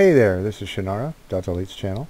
Hey there, this is Shannara, Delta Elite's channel.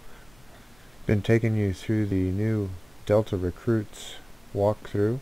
Been taking you through the new Delta Recruits walkthrough.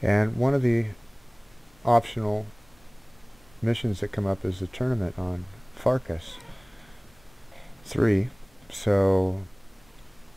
And one of the optional missions that come up is the tournament on Forcas 3. So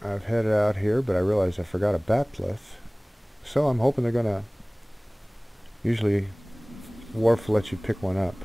I've headed out here, but I realized I forgot a bat'leth. So I'm hoping they're going to... Usually Worf lets you pick one up.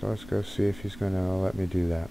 So let's go see if he's going to let me do that.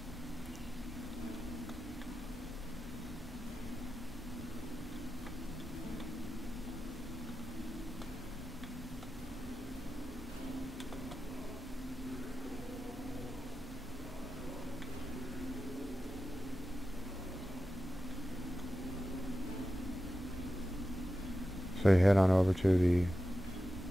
So you head on over to the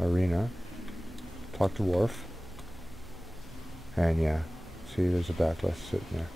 arena, talk to Worf, and yeah, see there's a bat'leth sitting there.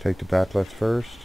Take the bat'leth first.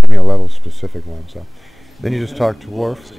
Give me a level specific one, so. Then you just talk to Worf.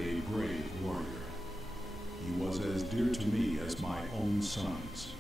He was as dear to me as my own sons.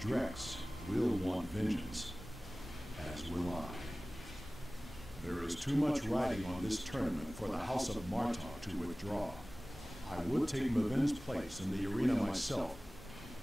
Drex will want vengeance, as will I. There is too much riding on this tournament for the House of Martok to withdraw. I would take Mavin's place in the arena myself,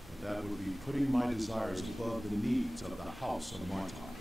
but that would be putting my desires above the needs of the House of Martok.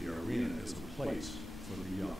The arena is a place for the young.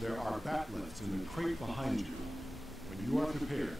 There are bat'leths in the crate behind you. When you are prepared,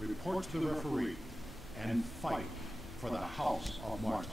report to the referee and fight for the House of Martok.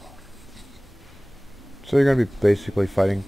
So you're going to be basically fighting,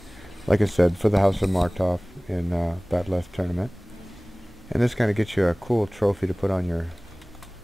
like I said, for the House of Martok in uh, bat'leth tournament. And this kind of gets you a cool trophy to put on your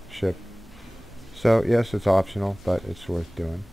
ship. So yes, it's optional, but it's worth doing.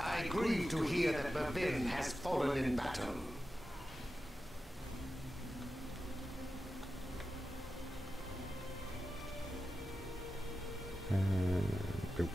I grieve to hear that Mavin has fallen in battle. Mm, go.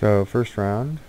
So first round,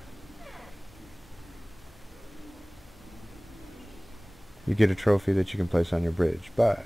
you get a trophy that you can place on your bridge. But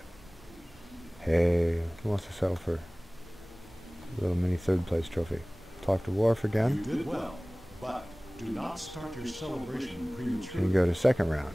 hey, who wants to settle for a little mini third place trophy? Talk to Worf again. You did well, but do not start your celebration prematurely. you go to second round.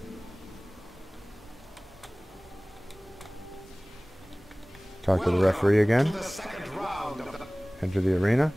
Talk to the referee again. To the second round of the Enter the arena.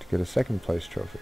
To get a second place trophy.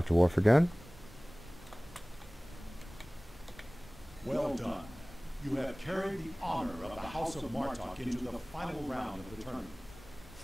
To Worf again. Well done. You have carried the honor of the House of Martok into the final round of the tournament.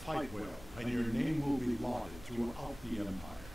Fight well, and your name will be lauded throughout the Empire.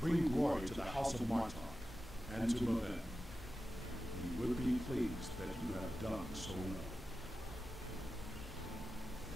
Bring glory to the House of Martok and to Maven. He would be pleased that you have done so well.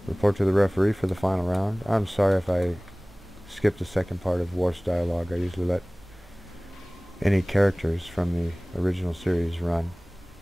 Report to the referee for the final round. I'm sorry if I skipped the second part of Worf's dialogue. I usually let any characters from the original series run.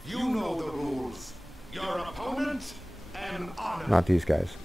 You know the rules. Your opponent, and honor. Not these guys.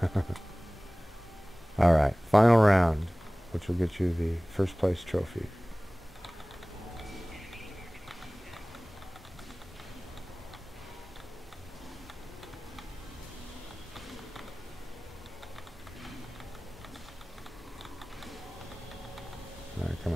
Alright, final round, which will get you the first place trophy.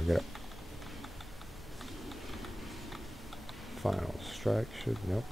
Get up. Final strike should, nope.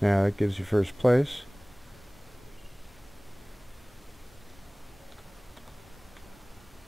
Now that gives you first place.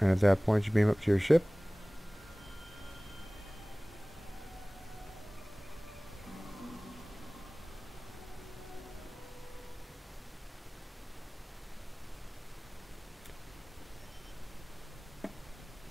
And at that point you beam up to your ship.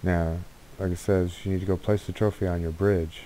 Now, like it says, you need to go place the trophy on your bridge.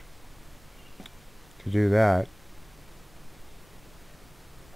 To do that,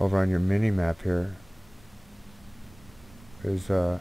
over on your mini map here, is uh,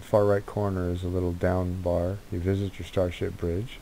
far right corner is a little down bar. You visit your starship bridge.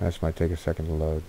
This might take a second to load.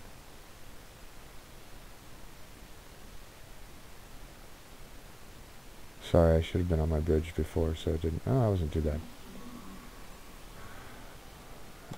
Sorry, I should have been on my bridge before, so it didn't... Oh, I wasn't too bad.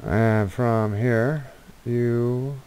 And from here, you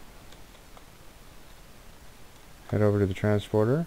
head over to the transporter,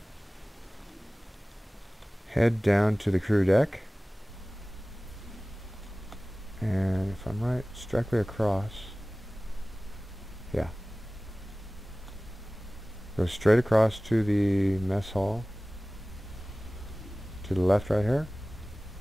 head down to the crew deck, and if I'm right, it's directly across. Yeah. Go straight across to the mess hall to the left right here.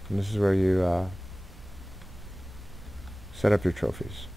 And this is where you uh, set up your trophies.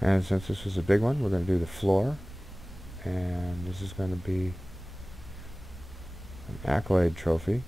And since this was a big one, we're going to do the floor. And this is going to be an accolade trophy.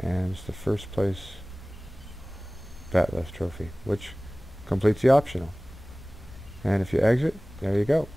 And it's the first place Bat'leth trophy, which completes the optional. And if you exit, there you go.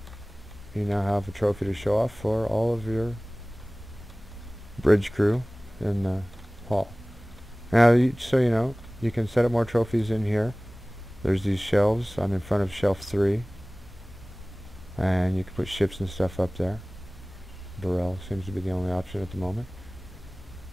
You now have a trophy to show off for all of your bridge crew in the hall. Now, you, so you know, you can set up more trophies in here. There's these shelves. I'm in front of shelf 3. And you can put ships and stuff up there. Burrell seems to be the only option at the moment.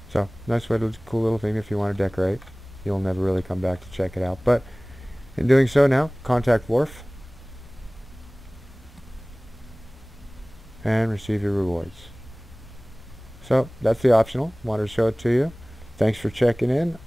So, nice little, cool little thing if you want to decorate. You'll never really come back to check it out. But, in doing so now, contact Worf. And receive your rewards. So that's the optional. Wanted to show it to you. Thanks for checking in.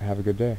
Have a good day.